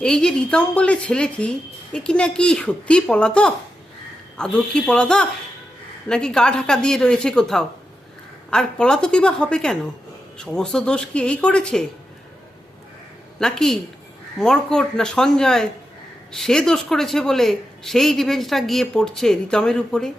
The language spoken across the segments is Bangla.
এই যে রিতম বলে ছেলেটি, এ কি নাকি সত্যিই পলাতক? আদৌ কি পলাতক? নাকি গা ঢাকা দিয়ে রয়েছে কোথাও? আর পলাতকই বা হবে কেন? সমস্ত দোষ কি এই করেছে? নাকি মর্কট না সঞ্জয় সে দোষ করেছে বলে সেই রিভেঞ্জটা গিয়ে পড়ছে রিতমের উপরে?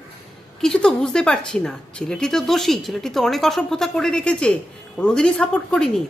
কিছু তো বুঝতে পারছি না। ছেলেটি তো দোষী, ছেলেটি তো অনেক অসভ্যতা করে রেখেছে, কোনোদিনই সাপোর্ট করিনি।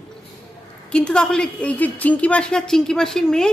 কিন্তু তাহলে এই যে চিঙ্কি মাসি আর চিঙ্কিবাসীর মেয়ে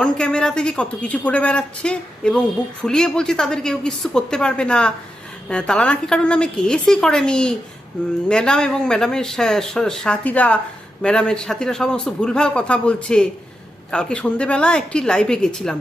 অন ক্যামেরাতে যে কত কিছু করে বেড়াচ্ছে এবং বুক ফুলিয়ে বলছে তাদের কেউ কিছু করতে পারবে না তারা নাকি কারোর নামে কেসই করেনি। ম্যাডাম এবং ম্যাডামের সাথীরা ম্যাডামের সাথীরা সমস্ত ভুলভাল কথা বলছে। কালকে সন্ধেবেলা একটি লাইভে গেছিলাম।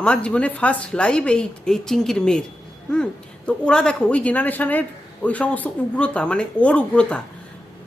আমার জীবনে ফার্স্ট লাইভ এই এই চিঙ্কির মেয়ের। হুম, তো ওরা দেখো ওই জেনারেশনের ওই সমস্ত উগ্রতা মানে ওর উগ্রতা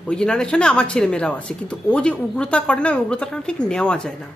ওই জেনারেশনে আমার ছেলেমেয়েরাও আছে, কিন্তু ও যে উগ্রতা করে না, ওই উগ্রতাটা ঠিক নেওয়া যায় না।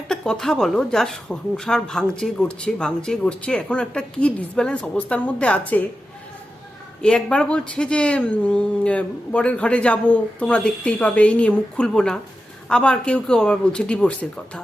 একটা কথা বলো যার সংসার ভাঙছে গড়ছে ভাঙছে গড়ছে এখন একটা কি ডিসব্যালেন্স অবস্থার মধ্যে আছে? এ একবার বলছে যে বরের ঘরে যাব, তোমরা দেখতেই পাবে, এই নিয়ে মুখ খুলবো না। আবার কেউ কেউ আবার বলছে ডিভোর্সের কথা।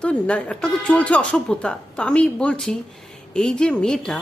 তো একটা তো চলছে অসভ্যতা। তো আমি বলছি, এই যে মেয়েটা,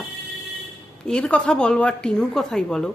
এর কথা বলো আর টিনুর কথাই বলো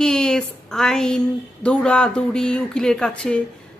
কেস, আইন দৌড়া দৌড়ি উকিলের কাছে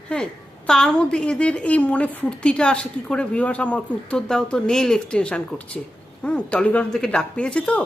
হ্যাঁ তার মধ্যে এদের এই মনে ফুর্তিটা আসে কি করে? ভিউয়ার্স আমাকে উত্তর দাও তো। নেল এক্সটেনশন করছে। হুম টলিগঞ্জ থেকে ডাক পেয়েছে তো?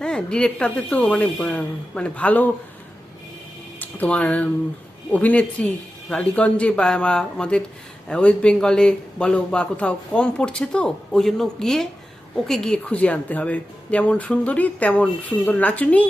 হ্যাঁ ডিরেক্টরদের তো মানে মানে ভালো, তোমার অভিনেত্রী রানীগঞ্জে বা বা আমাদের ওয়েস্ট বেঙ্গলে বলো বা কোথাও কম পড়ছে তো? ওই জন্য গিয়ে ওকে গিয়ে খুঁজে আনতে হবে। যেমন সুন্দরী, তেমন সুন্দর নাচুনি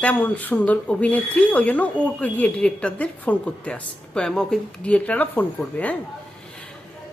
তেমন সুন্দর অভিনেত্রী ওই জন্য ওকে গিয়ে ডিরেক্টরদের ফোন করতে আসে। ওকে ডিরেক্টররা ফোন করবে হ্যাঁ?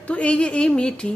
তো এই যে এই মেয়েটি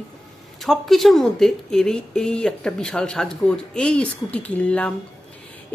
সব কিছুর মধ্যে এর এই এই একটা বিশাল সাজগোজ, এই স্কুটি কিনলাম,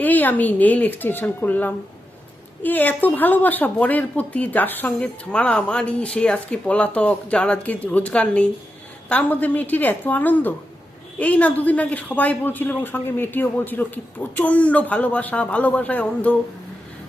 এই আমি নেইল এক্সটেনশন করলাম। এ এত ভালোবাসা বরের প্রতি, যার সঙ্গে মারামারি, সে আজকে পলাতক, যার আজকে রোজগার নেই, তার মধ্যে মেয়েটির এত আনন্দ। এই না দুদিন আগে সবাই বলছিল এবং সঙ্গে মেয়েটিও বলছিল, কি প্রচণ্ড ভালোবাসা, ভালোবাসায় অন্ধ।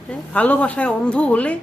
হ্যাঁ ভালোবাসায় অন্ধ হলে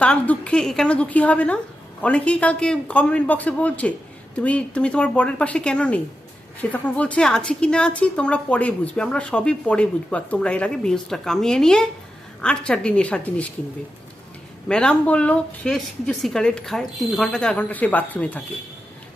তার দুঃখে এ কেন দুঃখী হবে না? অনেকেই কালকে কমেন্ট বক্সে বলছে, তুমি তুমি তোমার বরের পাশে কেন নেই? সে তখন বলছে, আছি কি না আছি, তোমরা পরে বুঝবে, আমরা সবই পরে বুঝব, আর তোমরা এর আগে ভিউজটা কামিয়ে নিয়ে আট চারটি নেশার জিনিস কিনবে। ম্যাডাম বলল, সে কিছু সিগারেট খায়, তিন ঘণ্টা, চার ঘণ্টা সে বাথরুমে থাকে।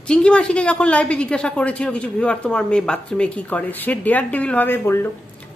চিঙ্কি মাসিকে যখন লাইভে জিজ্ঞাসা করেছিল কিছু ভিউয়ার তোমার মেয়ে বাথরুমে কি করে? সে ডেয়ার ডেভিল ভাবে বলল,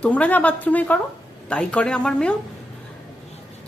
তোমরা যা বাথরুমে করো, তাই করে আমার মেয়েও।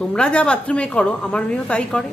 তোমরা যা বাথরুমে করো, আমার মেয়েও তাই করে।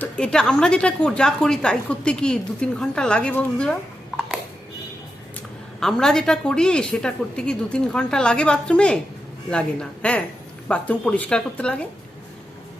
তো এটা আমরা যেটা যা করি তাই করতে কি দু তিন ঘণ্টা লাগে বন্ধুরা? আমরা যেটা করি, সেটা করতে কি দু তিন ঘণ্টা লাগে বাথরুমে লাগে না হ্যাঁ। বাথরুম পরিষ্কার করতে লাগে,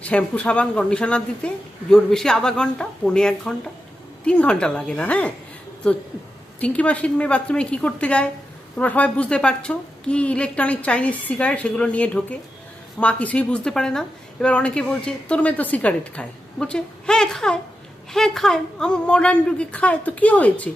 শ্যাম্পু, সাবান কন্ডিশনার দিতে, জোর বেশি আধা ঘণ্টা, পৌনে এক ঘণ্টা। তিন ঘণ্টা লাগে না হ্যাঁ? তো টিঙ্কি মাসির মেয়ে বাথরুমে কী করতে যায়? তোমরা সবাই বুঝতে পারছ কি ইলেকট্রনিক চাইনিজ সিগারেট সেগুলো নিয়ে ঢোকে? মা কিছুই বুঝতে পারে না। এবার অনেকে বলছে, তোর মেয়ে তো সিগারেট খায়। বলছে হ্যাঁ খায়। হ্যাঁ খায়। আমার মডার্ন যুগে খায়। তো কি হয়েছে?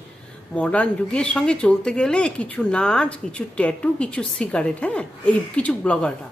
মডার্ন যুগের সঙ্গে চলতে গেলে কিছু নাচ, কিছু ট্যাটু কিছু সিগারেট হ্যাঁ? এই কিছু ব্লগাররা।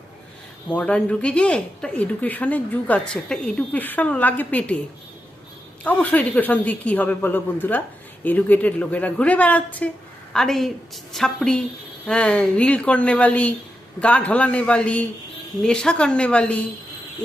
মডার্ন যুগে যে একটা এডুকেশনের যুগ আছে, একটা এডুকেশন লাগে পেটে। অবশ্যই এডুকেশন দিয়ে কী হবে বলো বন্ধুরা? এডুকেটেড লোকেরা ঘুরে বেড়াচ্ছে। আর এই ছাপড়ি রিল করনেওয়ালি গা ঢলানেওয়ালি নেশা করনেওয়ালি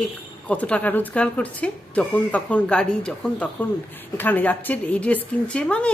এ কত টাকা রোজগার করছে? যখন তখন গাড়ি, যখন তখন এখানে যাচ্ছে, এই ড্রেস কিনছে মানে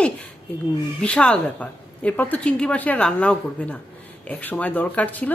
বিশাল ব্যাপার। এরপর তো চিংকি মাসি আর রান্নাও করবে না। এক সময় দরকার ছিল,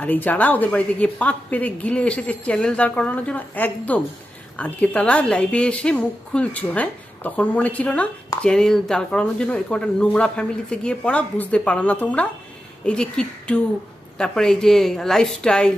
আর এই যারা ওদের বাড়িতে গিয়ে পাত পেরে গিলে এসেছে চ্যানেল দাঁড় করানোর জন্য, একদম আজকে তারা লাইভে এসে মুখ খুলছো হ্যাঁ? তখন মনে ছিল না চ্যানেল দাঁড় করানোর জন্য এরকম একটা নোংরা ফ্যামিলিতে গিয়ে পড়া, বুঝতে পারো না তোমরা। এই যে কিট্টু, তারপরে এই যে লাইফস্টাইল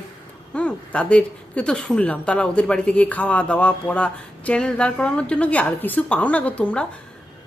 হুম তাদেরকে তো শুনলাম, তারা ওদের বাড়িতে গিয়ে খাওয়া দাওয়া, পড়া চ্যানেল দাঁড় করানোর জন্য কি আর কিছু পাও না গো তোমরা?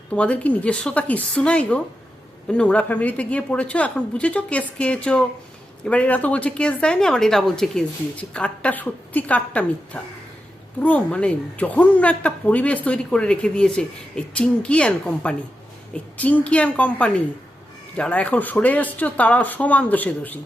তোমাদের কি নিজস্বতা কিচ্ছু নাই গো? নোংরা ফ্যামিলিতে গিয়ে পড়েছো, এখন বুঝেছ কেস খেয়েছো? এবার এরা তো বলছে কেস দেয়নি, আবার এরা বলছে কেস দিয়েছে। কাঠটা সত্যি কাঠটা মিথ্যা। পুরো মানে জঘন্য একটা পরিবেশ তৈরি করে রেখে দিয়েছে এই চিঙ্কি অ্যান্ড কোম্পানি। এই চিঙ্কি অ্যান্ড কোম্পানি, যারা এখন সরে এসছো, তারা সমান দোষে দোষী।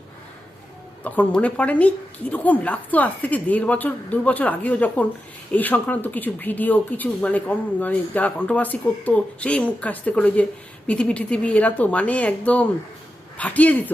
তখন মনে পড়েনি কীরকম লাগতো আজ থেকে দেড় বছর দু বছর আগেও যখন এই সংক্রান্ত কিছু ভিডিও, কিছু মানে কম মানে যারা কন্ট্রোভার্সি করতো, সেই মুখ কাছতে করে যে পৃথিবী পৃথিবী এরা তো মানে একদম ফাটিয়ে দিত।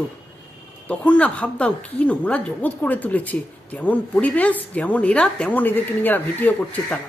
তখন না ভাবতাম কী নোংরা জগৎ করে তুলেছে। যেমন পরিবেশ, যেমন এরা, তেমন এদেরকে নিয়ে যারা ভিডিও করছে তারা।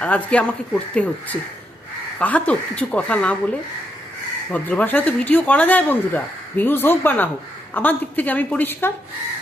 আর আজকে আমাকে করতে হচ্ছে। কাহা তো কিছু কথা না বলে? ভদ্র ভাষায় তো ভিডিও করা যায় বন্ধুরা। ভিউজ হোক বা না হোক, আমার দিক থেকে আমি পরিষ্কার।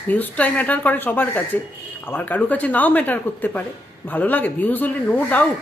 ভিউজটাই ম্যাটার করে সবার কাছে। আবার কারোর কাছে নাও ম্যাটার করতে পারে। ভালো লাগে। ভিউজ হলে নো ডাউট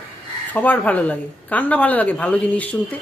সবার ভালো লাগে। কার না ভালো লাগে? ভালো জিনিস শুনতে।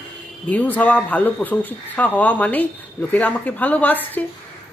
ভিউজ হওয়া, ভালো প্রশংসিতা হওয়া মানেই লোকেরা আমাকে ভালোবাসছে।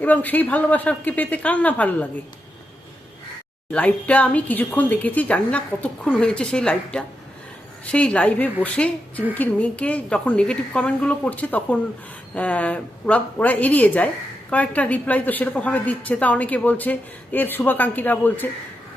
এবং সেই ভালোবাসাকে পেতে কার না ভালো লাগে? লাইভটা আমি কিছুক্ষণ দেখেছি, জানি না কতক্ষণ হয়েছে সেই লাইভটা সেই লাইভে বসে চিঙ্কির মেয়েকে যখন নেগেটিভ কমেন্টগুলো করছে, তখন ওরা ওরা এড়িয়ে যায়। কয়েকটা রিপ্লাই তো সেরকমভাবে দিচ্ছে। তা অনেকে বলছে, এর শুভাকাঙ্ক্ষীরা বলছে,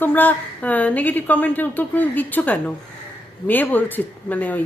তোমরা নেগেটিভ কমেন্টের উত্তর দিচ্ছ কেন? মেয়ে বলছে মানে ওই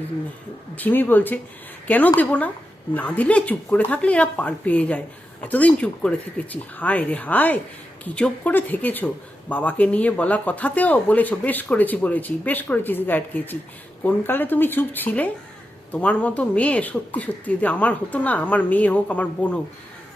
ঝিমি বলছে, কেন দেবো না? না দিলে চুপ করে থাকলে এরা পার পেয়ে যায়। এতদিন চুপ করে থেকেছি। হায় রে হায়, কি চুপ করে থেকেছো? বাবাকে নিয়ে বলা কথাতেও বলেছ, বেশ করেছি, বলেছি, বেশ করেছি, সিগারেট খেয়েছি। কোন কালে তুমি চুপ ছিলে? তোমার মতো মেয়ে সত্যি সত্যি যদি আমার হতো না, আমার মেয়ে হোক, আমার বোন হোক,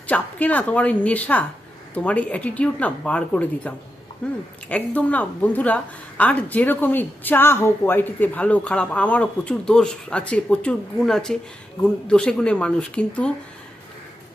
চাপকে না তোমার এই নেশা, তোমার এই অ্যাটিটিউড না বার করে দিতাম। হুম, একদম না, বন্ধুরা, আর যেরকমই যা হোক ওয়াইটিতে ভালো, খারাপ, আমারও প্রচুর দোষ আছে, প্রচুর গুণ আছে, গুণ, দোষে গুণে মানুষ। কিন্তু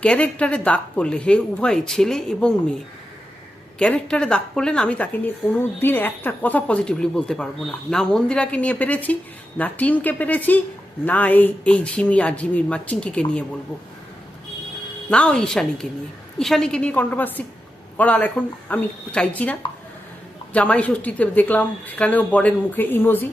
ক্যারেক্টারে দাগ পড়লে, হে উভয় ছেলে এবং মেয়ে ক্যারেক্টারে দাগ পড়লেন আমি তাকে নিয়ে কোনো দিন একটা কথা পজিটিভলি বলতে পারব না। না মন্দিরাকে নিয়ে পেরেছি, না টিমকে পেরেছি, না এই এই ঝিমি আর ঝিমির মা চিঙ্কিকে নিয়ে বলব। না ওই ঈশানীকে নিয়ে। ঈশানীকে নিয়ে কন্ট্রোভার্সি করার এখন আমি চাইছি না। জামাই ষষ্ঠীতে দেখলাম সেখানেও বরের মুখে ইমোজি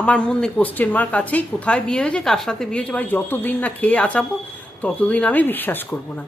আমার মনে কোশ্চেন মার্ক আছেই, কোথায় বিয়ে হয়েছে, কার সাথে বিয়ে হয়েছে, ভাই যতদিন না খেয়ে আচাবো ততদিন আমি বিশ্বাস করব না।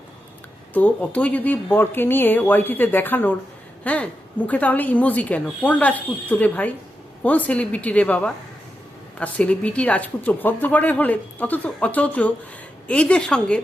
তো অতই যদি বরকে নিয়ে ওয়াইটিতে দেখানোর হ্যাঁ মুখে তাহলে ইমোজি কেন? কোন রাজপুত্র রে ভাই? কোন সেলিব্রিটি রে বাবা? আর সেলিব্রিটি রাজপুত্র ভদ্রগড়ের হলে অথচ অথচ এইদের সঙ্গে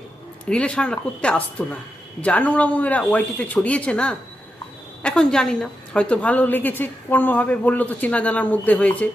রিলেশন করতে আসতো না। যা নোংরামুঙেরা ওয়াইটিতে ছড়িয়েছে না? এখন জানি না। হয়তো ভালো লেগেছে, কর্মভাবে বলল তো চেনা জানার মধ্যে হয়েছে।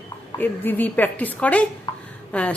এর দিদি প্র্যাকটিস করে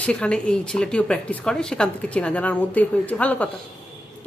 সেখানে এই ছেলেটিও প্র্যাকটিস করে, সেখান থেকে চেনা জানার মধ্যেই হয়েছে। ভালো কথা।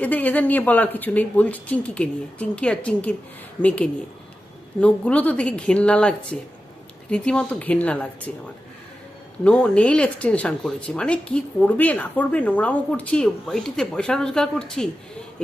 এদের এদের নিয়ে বলার কিছু নেই, বলছি চিঙ্কিকে নিয়ে চিঙ্কি আর চিঙ্কির মেয়েকে নিয়ে। নখগুলো তো দেখে ঘেন্না লাগছে, রীতিমতো ঘেন্না লাগছে আমার। নো নেইল এক্সটেনশন করেছে মানে কি করবে, না করবে, নোংরামো করছি, বাড়িটিতে পয়সা রোজগার করছি,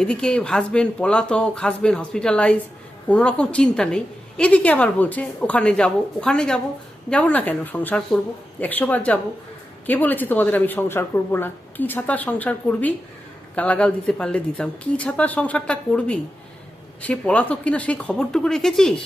এদিকে হাজবেন্ড পলাতক হাজবেন্ড হসপিটালাইজ কোনো রকম চিন্তা নেই। এদিকে আবার বলছে, ওখানে যাব ওখানে যাব যাব না কেন, সংসার করব একশোবার যাব। কে বলেছে তোমাদের আমি সংসার করব না? কি ছাতার সংসার করবি? গালাগাল দিতে পারলে দিতাম। কি ছাতার সংসারটা করবি? সে পলাতক কিনা সেই খবরটুকু রেখেছিস?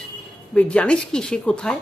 জানিস কি সে কোথায়?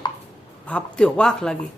ভাবতে অবাক লাগে।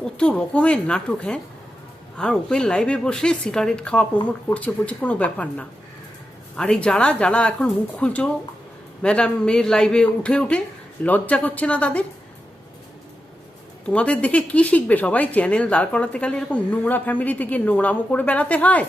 কত রকমের নাটক হ্যাঁ? আর ওপেন লাইভে বসে সিগারেট খাওয়া প্রমোট করছে বলছে, কোনো ব্যাপার না। আর এই যারা যারা এখন মুখ খুলছো, ম্যাডাম মেয়ের লাইভে উঠে উঠে, লজ্জা করছে না তাদের? তোমাদের দেখে কি শিখবে সবাই? চ্যানেল দাঁড় করাতে গেলে এরকম নোংরা ফ্যামিলিতে গিয়ে নোংরামো করে বেড়াতে হয়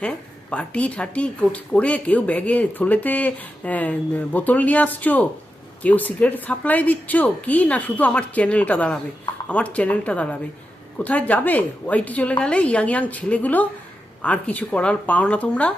হ্যাঁ? পার্টি ঠাটি কর- কেউ ব্যাগে থলেতে বোতল নিয়ে আসছো? কেউ সিগারেট সাপ্লাই দিচ্ছ? কি? না, শুধু আমার চ্যানেলটা দাঁড়াবে। আমার চ্যানেলটা দাঁড়াবে। কোথায় যাবে? ওয়াইটি চলে গেলে ইয়াং ইয়াং ছেলেগুলো, আর কিছু করার পাও না তোমরা?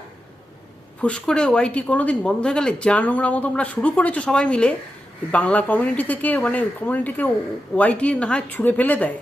ফুস করে ওয়াইটি কোনোদিন বন্ধ হয়ে গেলে যা নোংরামো তোমরা শুরু করেছ সবাই মিলে বাংলা কমিউনিটি থেকে মানে কমিউনিটিকে ওয়াইটি না হয় ছুঁড়ে ফেলে দেয়।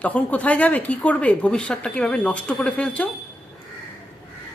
তখন কোথায় যাবে? কি করবে? ভবিষ্যৎটা কীভাবে নষ্ট করে ফেলছো?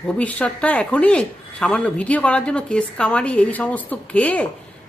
ভবিষ্যৎটা এখনই সামান্য ভিডিও করার জন্য কেস কামারি, এই সমস্ত খেয়ে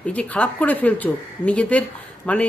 এই যে খারাপ করে ফেলছো, নিজেদের মানে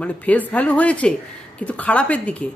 মানে ফেস ভ্যালু হয়েছে, কিন্তু খারাপের দিকে।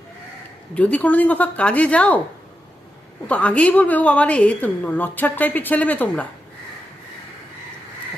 যদি কোনো দিন কোথাও কাজে যাও, ও তো আগেই বলবে, ও বাবা রে এ তো নচ্ছার টাইপের ছেলে মেয়ে তোমরা।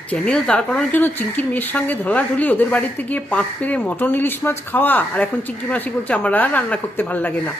চ্যানেল দাঁড় করানোর জন্য চিঙ্কির মেয়ের সঙ্গে ধলাঢুলি ওদের বাড়িতে গিয়ে পাঁচ পেরে মটন ইলিশ মাছ খাওয়া, আর এখন চিঙ্কি মাসি বলছে, আমার আর রান্না করতে ভালো লাগে না।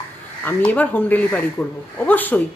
আমি এবার হোম ডেলিভারি করব। অবশ্যই।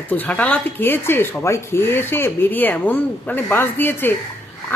এত ঝাঁটালাতে খেয়েছে, সবাই খেয়ে এসে বেরিয়ে এমন মানে বাস দিয়েছে,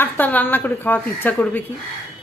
আর তার রান্না করে খাওয়াতে ইচ্ছা করবে কি?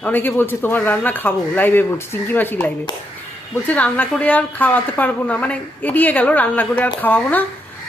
অনেকে বলছে, তোমার রান্না খাব লাইভে বলছে চিঙ্কি মাসি লাইভে বলছে, রান্না করে আর খাওয়াতে পারব না। মানে এড়িয়ে গেল, রান্না করে আর খাওয়াবো না।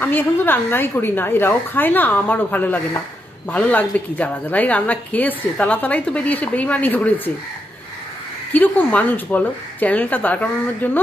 আমি এখন তো রান্নাই করি না, এরাও খায় না, আমারও ভালো লাগে না। ভালো লাগবে কি? যারা যারা এই রান্না খেয়েছে তারা তারাই তো বেরিয়ে এসে বেইমানি করেছে। কীরকম মানুষ বলো? চ্যানেলটা দাঁড় করানোর জন্য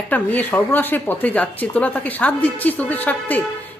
একটা মেয়ে সর্বনাশের পথে যাচ্ছে, তোরা তাকে সাথ দিচ্ছিস তোদের স্বার্থে?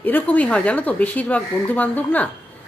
এরকমই হয়, জানো তো? বেশিরভাগ বন্ধু বান্ধব না,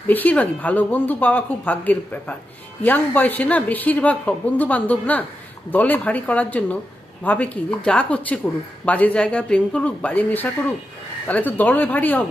বেশিরভাগই ভালো বন্ধু পাওয়া খুব ভাগ্যের ব্যাপার। ইয়াং বয়সে না, বেশিরভাগ বন্ধু বান্ধব না, দলে ভারী করার জন্য ভাবে কি যে যা করছে করুক, বাজে জায়গায় প্রেম করুক, বাজে নেশা করুক, তাহলে তো দলে ভারী হব।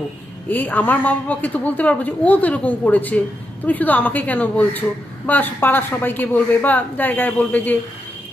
এই আমার মা বাবাকে তো বলতে পারব যে, ও তো এরকম করেছে। তুমি শুধু আমাকে কেন বলছো? বা পাড়ার সবাইকে বলবে বা জায়গায় বলবে যে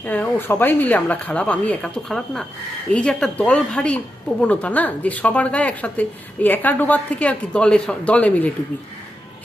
ও সবাই মিলে আমরা খারাপ, আমি একা তো খারাপ না। এই যে একটা দল ভারী প্রবণতা না, যে সবার গায়ে একসাথে, এই একা ডোবার থেকে আর কি দলে দলে মিলে ডুবি।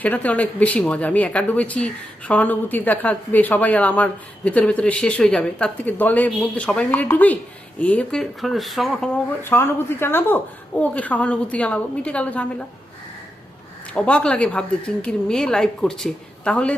সেটাতে অনেক বেশি মজা। আমি একা ডুবেছি, সহানুভূতি দেখাবে সবাই আর আমার ভেতরে ভেতরে শেষ হয়ে যাবে। তার থেকে দলের মধ্যে সবাই মিলে ডুবি, এ ওকে সম- সম- সহানুভূতি জানাব, ও ওকে সহানুভূতি জানাব। মিটে গেল ঝামেলা। অবাক লাগে ভাবতে চিঙ্কির মেয়ে লাইভ করছে। তাহলে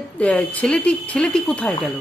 ছেলেটি ছেলেটি কোথায় গেল?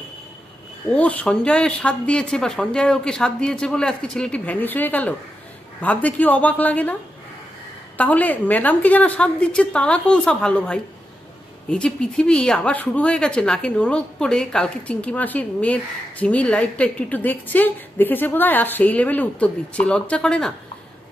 ও সঞ্জয়ের সাথ দিয়েছে বা সঞ্জয় ওকে সাথ দিয়েছে বলে আজকে ছেলেটি ভ্যানিশ হয়ে গেল? ভাবতে কি অবাক লাগে না? তাহলে ম্যাডামকে যারা সাথ দিচ্ছে, তারা কোন সা ভালো ভাই? এই যে পৃথিবী আবার শুরু হয়ে গেছে, নাকে নোলক পড়ে কালকে চিঙ্কি মাসির মেয়ের ঝিমির লাইফটা একটু একটু দেখছে, দেখেছে বোধ আর সেই লেভেলে উত্তর দিচ্ছে। লজ্জা করে না?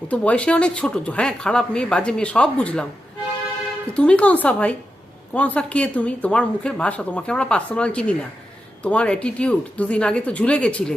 ও তো বয়সে অনেক ছোট হ্যাঁ খারাপ মেয়ে, বাজে মেয়ে, সব বুঝলাম। তুমি কোন সা ভাই? কোন সা কে তুমি? তোমার মুখের ভাষা, তোমাকে আমরা পার্সোনাল চিনি না। তোমার অ্যাটিটিউড দুদিন আগে তো ঝুলে গেছিলে।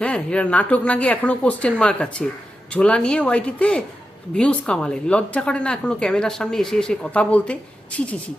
হ্যাঁ এটা নাটক নাগে এখনও কোশ্চেন মার্ক আছে। ঝোলা নিয়ে ওয়াইটিতে ভিউজ কামালে। লজ্জা করে না এখনও ক্যামেরার সামনে এসে এসে কথা বলতে? ছি ছি ছি।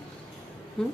হুম?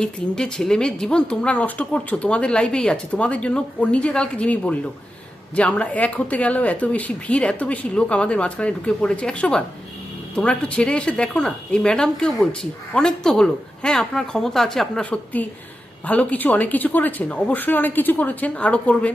এই তিনটে ছেলে মেয়ের জীবন তোমরা নষ্ট করছ, তোমাদের লাইফেই আছে। তোমাদের জন্য ও নিজে কালকে জিমি বলল যে আমরা এক হতে গেলেও এত বেশি ভিড়, এত বেশি লোক আমাদের মাঝখানে ঢুকে পড়েছে একশো বার। তোমরা একটু ছেড়ে এসে দেখো না, এই ম্যাডামকেও বলছি, অনেক তো হলো। হ্যাঁ আপনার ক্ষমতা আছে, আপনার সত্যি ভালো কিছু, অনেক কিছু করেছেন, অবশ্যই অনেক কিছু করেছেন, আরও করবেন।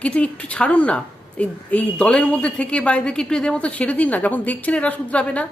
কিন্তু একটু ছাড়ুন না। এই এই দলের মধ্যে থেকে বা এদেরকে একটু এদের মতো ছেড়ে দিন না। যখন দেখছেন এরা শুধরাবে না,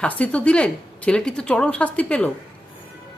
শাস্তি তো দিলেন, ছেলেটি তো চরম শাস্তি পেল।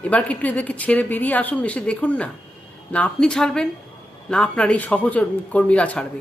এবার কি একটু এদেরকে ছেড়ে বেরিয়ে আসুন, এসে দেখুন না। না আপনি ছাড়বেন, না আপনার এই সহজ কর্মীরা ছাড়বে।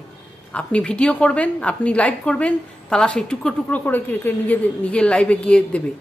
আপনি ভিডিও করবেন, আপনি লাইভ করবেন, তারা সেই টুকরো টুকরো করে নিজেদের, নিজের লাইভে গিয়ে দেবে।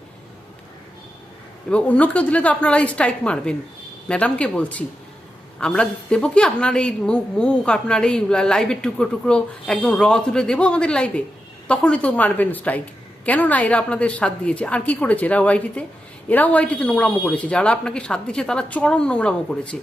এবং অন্য কেউ দিলে তো আপনারা স্ট্রাইক মারবেন। ম্যাডামকে বলছি, আমরা দেবো কি আপনার এই মুখ মুখ, আপনার এই লাইভের টুকরো টুকরো একদম র তুলে দেবো আমাদের লাইভে? তখনই তো মারবেন স্ট্রাইক কেন না, এরা আপনাদের সাথ দিয়েছে। আর কি করেছে এরা ওয়াইটিতে? এরা ওয়াইটিতে নোংরামো করেছে। যারা আপনাকে সাথ দিয়েছে তারা চরম নোংরামো করেছে।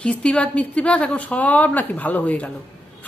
খিস্তিবাজ মিস্তিবাজ এখন সব নাকি ভালো হয়ে গেল।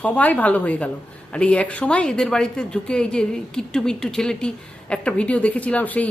সবাই ভালো হয়ে গেল। আর এই এক সময় এদের বাড়িতে ঢুকে এই যে কিট্টু মিট্টু ছেলেটি, একটা ভিডিও দেখেছিলাম, সেই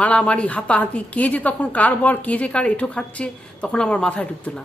মারামারি, হাতাহাতি, কে যে তখন কার বর, কে যে কার এঁঠো খাচ্ছে, তখন আমার মাথায় ঢুকতো না।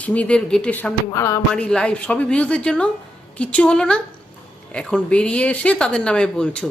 ঝিমিদের গেটের সামনে মারামারি লাইভ সবই ভিউজের জন্য, কিচ্ছু হলো না। এখন বেরিয়ে এসে তাদের নামে বলছো।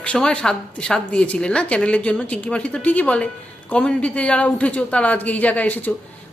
একসময় সাথ সাথ দিয়েছিলেন না, চ্যানেলের জন্য, চিঙ্কি মাসি তো ঠিকই বলে কমিউনিটিতে যারা উঠেছো, তারা আজকে এই জায়গায় এসেছ,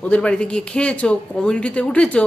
ওদের বাড়িতে গিয়ে খেয়েছো কমিউনিটিতে উঠেছো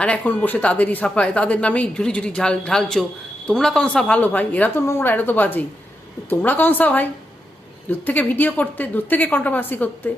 আর এখন বসে তাদেরই সাফায়, তাদের নামেই ঝুড়ি ঝুড়ি ঝাল, ঢালছো। তোমরা কনসা ভালো ভাই? এরা তো নোংরা, এরা তো বাজেই তোমরা কনসা ভাই? দূর থেকে ভিডিও করতে, দূর থেকে কন্ট্রোভার্সি করতে।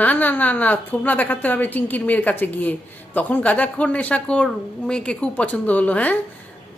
না না না না, থোবনা দেখাতে হবে চিঙ্কির মেয়ের কাছে গিয়ে। তখন গাঁজাখোর, নেশাখোর মেয়েকে খুব পছন্দ হলো হ্যাঁ?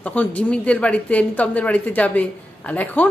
তখন জিমিদের বাড়িতে, নিতমদের বাড়িতে যাবে। আর এখন?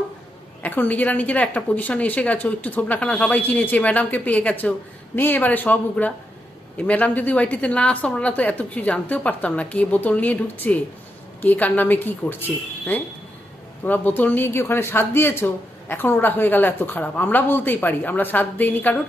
এখন নিজেরা নিজেরা একটা পজিশনে এসে গেছো, একটু থোবনাখানা সবাই চিনেছে ম্যাডামকে পেয়ে গেছো। নে এবারে সব উগরা। এই ম্যাডাম যদি ওয়াইটিতে না আসতো, আমরা তো এত কিছু জানতেও পারতাম না কে বোতল নিয়ে ঢুকছে, কে কার নামে কি করছে হ্যাঁ? তোমরা বোতল নিয়ে গিয়ে ওখানে স্বাদ দিয়েছ, এখন ওরা হয়ে গেল এত খারাপ। আমরা বলতেই পারি, আমরা স্বাদ দেইনি কারোর,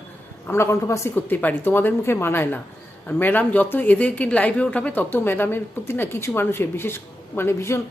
আমরা কন্ট্রোভার্সি করতে পারি, তোমাদের মুখে মানায় না। আর ম্যাডাম যত এদেরকে লাইভে ওঠাবে, তত ম্যাডামের প্রতি না কিছু মানুষের বিশেষ মানে ভীষণ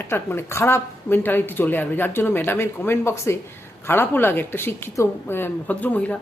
একটা মানে খারাপ মেন্টালিটি চলে আসবে। যার জন্য ম্যাডামের কমেন্ট বক্সে খারাপও লাগে। একটা শিক্ষিত ভদ্রমহিলা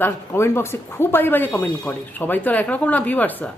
তার কমেন্ট বক্সে খুব বাজে বাজে কমেন্ট করে। সবাই তো আর একরকম না ভিউয়ার্সরা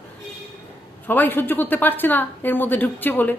সবাই সহ্য করতে পারছে না, এর মধ্যে ঢুকছে বলে।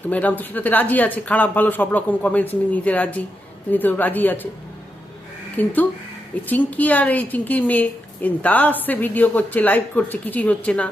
তো ম্যাডাম তো সেটাতে রাজি আছে, খারাপ, ভালো, সব রকম কমেন্টস নিতে রাজি, তিনি তো রাজি আছে। কিন্তু এই চিঙ্কি আর এই চিঙ্কির মেয়ে দাসে ভিডিও করছে লাইভ করছে, কিছুই হচ্ছে না।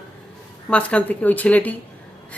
মাঝখান থেকে ওই ছেলেটি,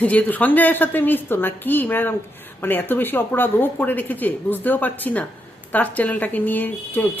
যেহেতু সঞ্জয়ের সাথে মিশতো, না কি ম্যাডাম মানে এত বেশি অপরাধ ও করে রেখেছে, বুঝতেও পারছি না। তার চ্যানেলটাকে নিয়ে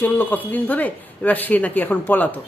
চলল কতদিন ধরে, এবার সে নাকি এখন পলাতক।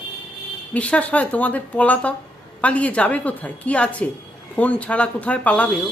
বিশ্বাস হয় তোমাদের পলাতক? পালিয়ে যাবে কোথায়? কি আছে? ফোন ছাড়া কোথায় পালাবে ও?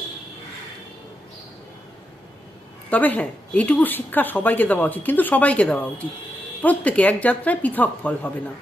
তবে হ্যাঁ এইটুকু শিক্ষা সবাইকে দেওয়া উচিত, কিন্তু সবাইকে দেওয়া উচিত। প্রত্যেকে এক যাত্রায় পৃথক ফল হবে না।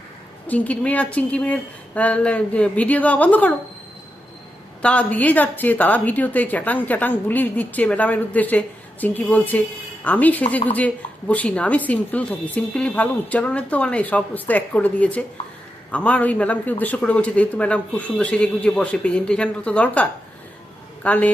চিঙ্কির মেয়ে আর চিঙ্কি মেয়ের ভিডিও দেওয়া বন্ধ করো। তারা দিয়ে যাচ্ছে, তারা ভিডিওতে চ্যাটাং চ্যাটাং বুলি দিচ্ছে ম্যাডামের উদ্দেশ্যে। চিঙ্কি বলছে, আমি সেজে গুজে বসি না, আমি সিম্পল থাকি। সিম্পলি ভালো, উচ্চারণের তো মানে সমস্ত এক করে দিয়েছে। আমার ওই ম্যাডামকে উদ্দেশ্য করে বলছে, যেহেতু ম্যাডাম খুব সুন্দর সেজে গুজে বসে প্রেজেন্টেশনটা তো দরকার। কানে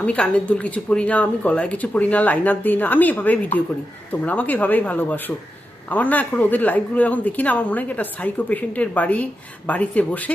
আমি কানের দুল কিছু পরি না, আমি গলায় কিছু পরি না লাইনার দিই না, আমি এভাবেই ভিডিও করি। তোমরা আমাকে এভাবেই ভালোবাসো। আমার না এখন ওদের লাইভগুলো এখন দেখি না, আমার মনে হয় একটা সাইকো পেশেন্টের বাড়ি, বাড়িতে বসে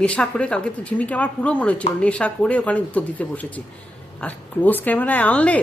নেশা করে, কালকে তো ঝিমিকে আমার পুরো মনে হচ্ছিল, নেশা করে ওখানে উত্তর দিতে বসেছে। আর ক্লোজ ক্যামেরায় আনলে,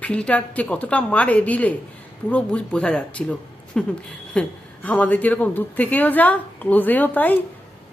ফিল্টার যে কতটা মারে দিলে, পুরো বুঝ বোঝা যাচ্ছিল। আমাদের যেরকম দূর থেকেও যা, ক্লোজেও তাই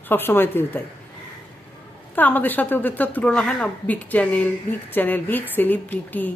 সবসময়তেও তাই। তা আমাদের সাথে ওদের তো তুলনা হয় না। Big channel big channel, big celebrity,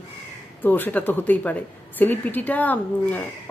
তো সেটা তো হতেই পারে। সেলিব্রিটিটা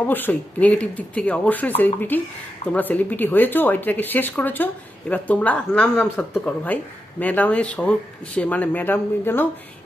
অবশ্যই নেগেটিভ দিক থেকে অবশ্যই সেলিব্রিটি তোমরা সেলিব্রিটি হয়েছো, ওইটাকে শেষ করেছ। এবার তোমরা নাম নাম সত্য করো ভাই। ম্যাডামের সহ সে মানে ম্যাডাম যেন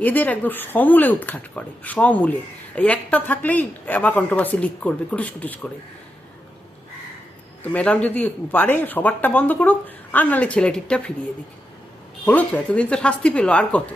এদের একদম সমূলে উৎখাট করে, সমূলে। একটা থাকলেই আবার কন্ট্রোভার্সি লিক করবে, কুটুস কুটুস করে। তো ম্যাডাম যদি পারে, সবারটা বন্ধ করুক, আর নাহলে ছেলেটিরটা ফিরিয়ে দিক। হলো তো, এতদিন তো শাস্তি পেল, আর কত?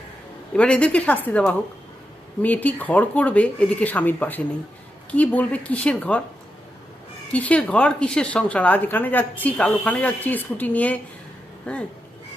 এবার এদেরকে শাস্তি দেওয়া হোক। মেয়েটি ঘর করবে এদিকে স্বামীর পাশে নেই। কি বলবে? কিসের ঘর? কিসের ঘর? কিসের সংসার? আজ এখানে যাচ্ছি, কাল ওখানে যাচ্ছি, স্কুটি নিয়ে হ্যাঁ?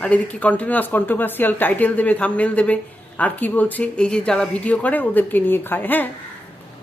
আর এদিকে কন্টিনিউয়াস কন্ট্রোভার্সিয়াল টাইটেল দেবে থামনেল দেবে। আর কি বলছে? এই যে যারা ভিডিও করে, ওদেরকে নিয়ে খায় হ্যাঁ?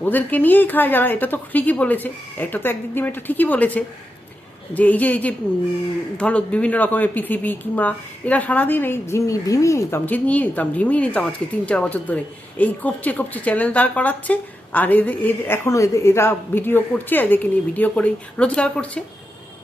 ওদেরকে নিয়েই খায় যারা, এটা তো ঠিকই বলেছে। একটা তো একদিক দিয়ে এটা ঠিকই বলেছে। যে এই যে এই যে ধরো বিভিন্ন রকমের পৃথিবী, কিমা, এরা সারাদিন এই ঝিমি ঢিমিয়ে নিতাম, ঝিমিয়ে নিতাম ঝিমিয়ে নিতাম আজকে তিন, চার বছর ধরে। এই কপচে কপচে চ্যানেল দাঁড় করাচ্ছে, আর এদের এদের এখনও এদের এরা ভিডিও করছে, এদেরকে নিয়ে ভিডিও করেই রোজগার করছে।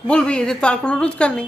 বলবে এদের তো আর কোনো রোজগার নেই।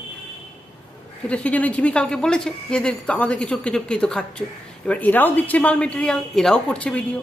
সেটা সেই জন্য ঝিমি কালকে বলেছে যে, এদের তো আমাদেরকে চটকে চটকেই তো খাচ্ছে। এবার এরাও দিচ্ছে মাল মেটেরিয়াল এরাও করছে ভিডিও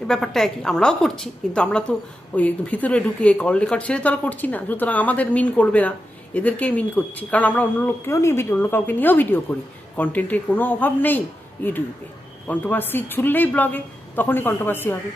এই ব্যাপারটা একই। আমরাও করছি, কিন্তু আমরা তো ওই ভিতরে ঢুকে কল রেকর্ড ছেড়ে তো আর করছি না। সুতরাং আমাদের মিন করবে না। এদেরকেই মিন করছি। কারণ আমরা অন্য লোককেও নিয়ে ভিডিও অন্য কাউকে নিয়েও ভিডিও করি। কন্টেন্টের কোনো অভাব নেই ইউটিউবে। কন্ট্রোভার্সি ছুড়লেই ব্লগে তখনই কন্ট্রোভার্সি হবে।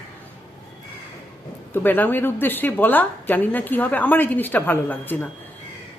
তো ম্যাডামের উদ্দেশ্যে বলা, জানি না কি হবে। আমার এই জিনিসটা ভালো লাগছে না।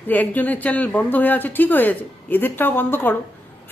যে একজনের চ্যানেল বন্ধ হয়ে আছে, ঠিক হয়ে আছে। এদেরটাও বন্ধ করো।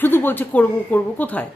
শুধু বলছে করব করব, কোথায়?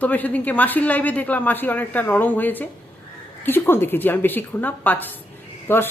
তবে সেদিনকে মাসির লাইভে দেখলাম, মাসি অনেকটা নরম হয়েছে। কিছুক্ষণ দেখেছি আমি বেশিক্ষণ না পাঁচ দশ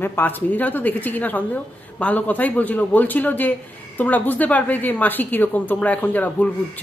হ্যাঁ, পাঁচ মিনিট হয়তো দেখেছি কিনা সন্দেহ। ভালো কথাই বলছিল। বলছিল যে তোমরা বুঝতে পারবে যে মাসি কীরকম তোমরা এখন যারা ভুল বুঝছ।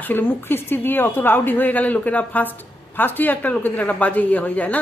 আসলে মুখ খিস্তি দিয়ে অত রাউডি হয়ে গেলে লোকেরা ফার্স্ট ফার্স্টই একটা লোকেদের একটা বাজে ইয়ে হয়ে যায় না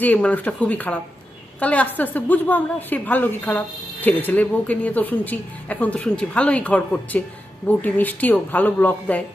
যে মানুষটা খুবই খারাপ। তাহলে আস্তে আস্তে বুঝব আমরা সে ভালো কি খারাপ? ছেলে ছেলে বউকে নিয়ে তো শুনছি এখন তো শুনছি ভালোই ঘর করছে বউটি মিষ্টিও ভালো ব্লক দেয়।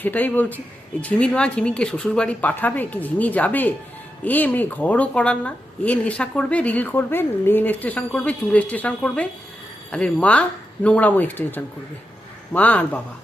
সেটাই বলছি। এই ঝিমি নয়, ঝিমিকে শ্বশুরবাড়ি পাঠাবে কি ঝিমি যাবে? এ মেয়ে ঘরও করার না। এ নেশা করবে, রিল করবে নেন এক্সটেনশন করবে চুল এক্সটেনশন করবে, আর এর মা নোংরামো এক্সটেনশন করবে। মা আর বাবা।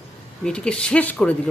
মেয়েটিকে শেষ করে দিল।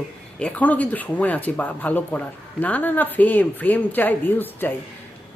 এখনও কিন্তু সময় আছে ভালো করার। না না না ফেম ফেম চাই ভিউজ চাই।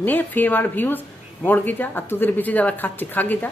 নে ফেম আর ভিউজ মর্গে যা আর তোদের বেঁচে যারা খাচ্ছে, খাগে যা।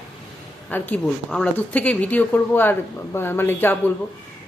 আর কি বলব? আমরা দূর থেকেই ভিডিও করব আর মানে যা বলব।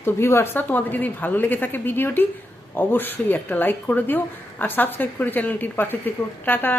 তো ভিউ ভিউয়ার্সরা তোমাদের যদি ভালো লেগে থাকে ভিডিওটি অবশ্যই একটা লাইক করে দিও আর সাবস্ক্রাইব করে চ্যানেলটির পাশে থেকো টাটা!